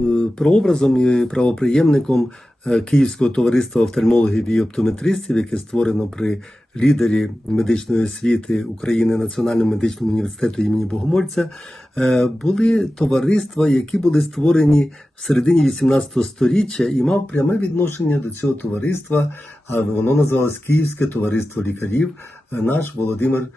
е, прообразом і правоприємником е, Київського товариства офтальмологів і оптометристів, яке створено при лідері медичної освіти України Національному медичному університету імені Богомольця, е, були товариства, які були створені в середині 18 століття і мав пряме відношення до цього товариства. А воно називалось Київське товариство лікарів, наш Володимир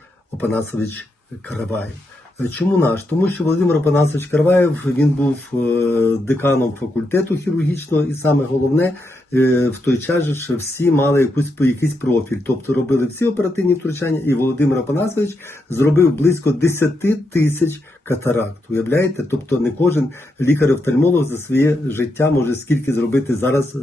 Опанасович Караваєв. Е, Чому наш? Тому що Володимир Опанасович Карваєв він був е, деканом факультету хірургічного, і саме головне в той час що всі мали якусь якийсь профіль, тобто робили всі оперативні втручання, і Володимир Опанасович зробив близько 10 тисяч катаракт. Уявляєте? Тобто не кожен лікар-офтальмолог за своє життя може скільки зробити зараз, е,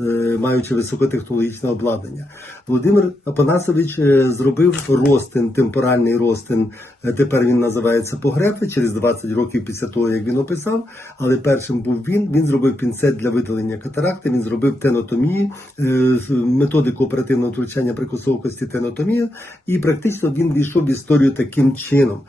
маючи високотехнологічне обладнання. Володимир Апанасович е, зробив ростин, темпоральний ростин. Е, Тепер він називається погрефи через 20 років після того, як він описав. Але першим був він. Він зробив пінцет для видалення катаракти. Він зробив тенотомію, е, методику оперативного втручання при косовкості тенотомію. І практично він війшов в історію таким чином.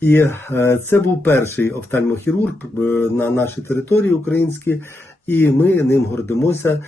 І е, це був перший офтальмохірург е, на нашій території українській, і ми ним гордимося.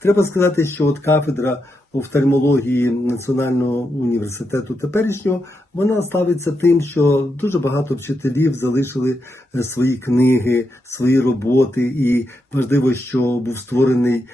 Треба сказати, що от кафедра офтальмології Національного університету теперішнього вона славиться тим, що дуже багато вчителів залишили свої книги, свої роботи, і важливо, що був створений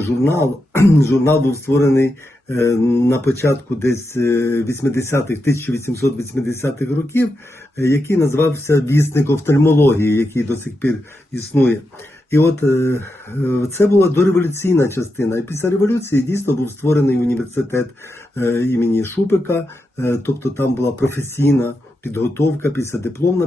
журнал. Журнал був створений е, на початку десь е, 80-х, 1880-х років, е, який називався Вісник офтальмології, який до сих пір існує. І от е, е, це була дореволюційна частина. І після революції дійсно був створений університет е, імені Шупика, е, тобто там була професійна підготовка, післядипломна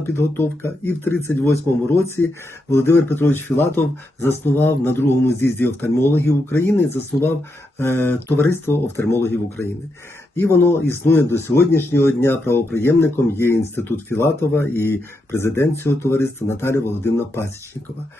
підготовка. І в 38-му році Володимир Петрович Філатов заснував на другому з'їзді офтальмологів України, заснував е, товариство офтальмологів України. І воно існує до сьогоднішнього дня. Правоприємником є інститут Філатова і президент цього товариства Наталя Володимирівна Пасічникова.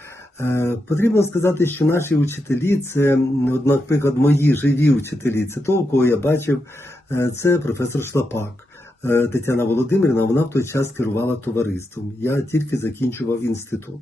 Е, Потрібно сказати, що наші учителі, це, наприклад, мої живі учителі, це того, кого я бачив, е, це професор Шлапак. Е, Тетяна Володимирівна, вона в той час керувала товариством. Я тільки закінчував інститут.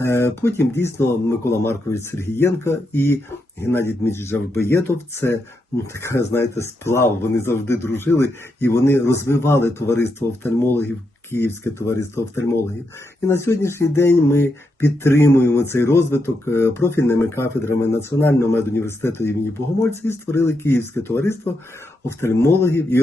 Е, Потім дійсно Микола Маркович Сергієнко і Геннадій Дмитрович Жавбеєтов. Це ну така, знаєте, сплав. Вони завжди дружили і вони розвивали товариство офтальмологів. Київське товариство офтальмологів. І на сьогоднішній день ми підтримуємо цей розвиток е, профільними кафедрами Національного медуніверситету імені Богомольця і створили Київське товариство офтальмологів і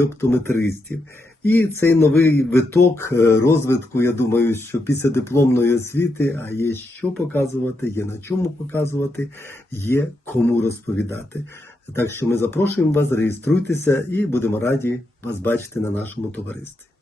оптометристів. І цей новий виток е, розвитку, я думаю, що після дипломної освіти, а є що показувати, є на чому показувати, є кому розповідати. Так що ми запрошуємо вас, реєструйтеся і будемо раді вас бачити на нашому товаристві.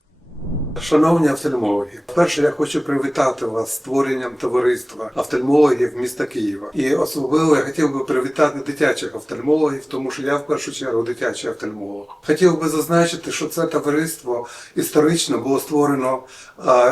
Шановні офтальмологи, перше я хочу привітати вас з створенням товариства офтальмологів міста Києва. І особливо я хотів би привітати дитячих офтальмологів, тому що я в першу чергу дитячий офтальмолог. Хотів би зазначити, що це товариство історично було створено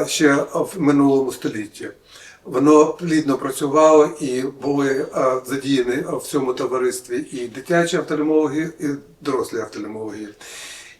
ще в минулому столітті. Воно плідно працювало і були задіяні в цьому товаристві і дитячі офтальмологи, і дорослі офтальмологи.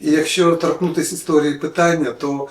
І якщо торкнутися історії питання, то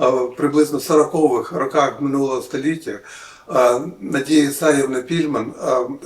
е, приблизно в 40-х роках минулого століття Надія Ісаївна Пільман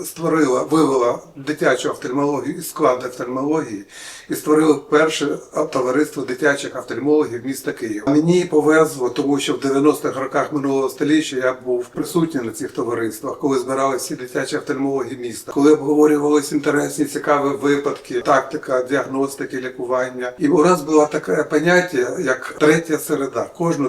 створила, вивела дитячу офтальмологію із складу офтальмології і створила перше товариство дитячих офтальмологів міста Києва. Мені повезло, тому що в 90-х роках минулого століття я був присутній на цих товариствах, коли збиралися дитячі офтальмологи міста, коли обговорювалися інтересні цікаві випадки, тактика, діагностики, лікування. І у нас було таке поняття, як третя середа. Кожну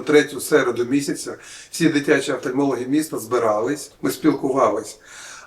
третю середу місяця всі дитячі офтальмологи міста збирались, ми спілкувались.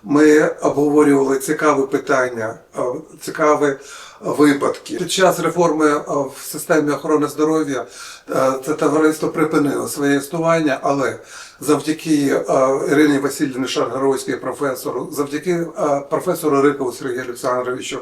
Ми обговорювали цікаві питання, е, цікаві випадки. Під час реформи е, в системі охорони здоров'я е, це товариство припинило своє існування, але завдяки е, Ірині Васильівні Шаргородській професору, завдяки е, професору Рикову Сергію Олександровичу,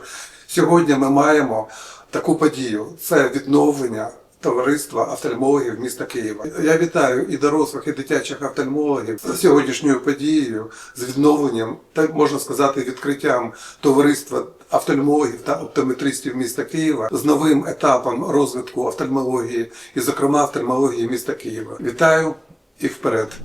сьогодні ми маємо таку подію: це відновлення. Товариства офтальмологів міста Києва. Я вітаю і дорослих, і дитячих офтальмологів з сьогоднішньою подією, з відновленням, так можна сказати, відкриттям товариства офтальмологів та оптометристів міста Києва з новим етапом розвитку офтальмології, і, зокрема, офтальмології міста Києва. Вітаю і вперед!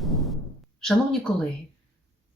Шановні колеги,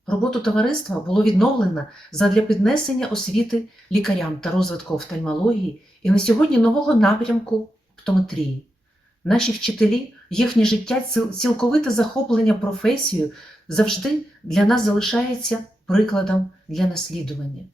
Роботу товариства було відновлено задля піднесення освіти лікарям та розвитку офтальмології і на сьогодні нового напрямку оптометрії. Наші вчителі, їхнє життя, цілковите захоплення професією завжди для нас залишається прикладом для наслідування.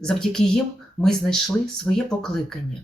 Завдяки їм ми знайшли своє покликання.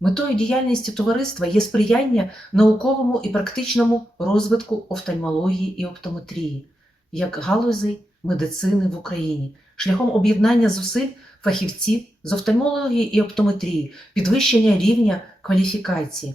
Метою діяльності товариства є сприяння науковому і практичному розвитку офтальмології і оптометрії як галузей медицини в Україні, шляхом об'єднання зусиль фахівців з офтальмології і оптометрії, підвищення рівня кваліфікації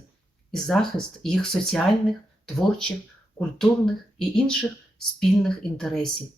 і захист їх соціальних, творчих, культурних і інших спільних інтересів.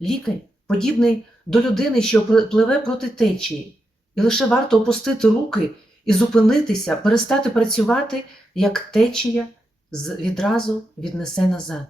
Лікар подібний до людини, що пливе проти течії, і лише варто опустити руки і зупинитися, перестати працювати, як течія відразу віднесе назад.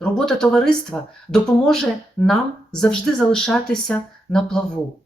Робота товариства допоможе нам завжди залишатися на плаву,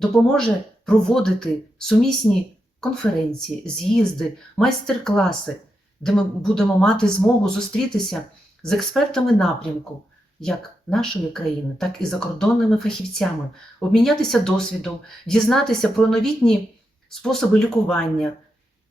допоможе проводити сумісні конференції, з'їзди, майстер-класи, де ми будемо мати змогу зустрітися з експертами напрямку, як нашої країни, так і закордонними фахівцями, обмінятися досвідом, дізнатися про новітні способи лікування,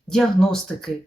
діагностики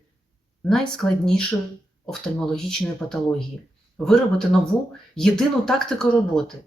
найскладнішої офтальмологічної патології, виробити нову єдину тактику роботи.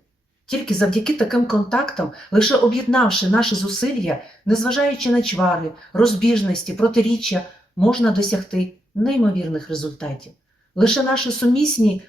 Тільки завдяки таким контактам, лише об'єднавши наші зусилля, незважаючи на чвари, розбіжності, протиріччя, можна досягти неймовірних результатів. Лише наші сумісні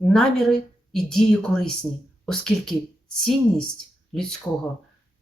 наміри і дії корисні, оскільки цінність людського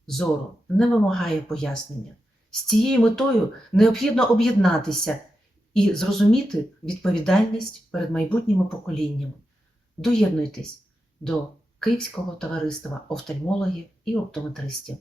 зору не вимагає пояснення. З цією метою необхідно об'єднатися і зрозуміти відповідальність перед майбутніми поколіннями. Доєднуйтесь до Київського товариства офтальмологів і оптометристів.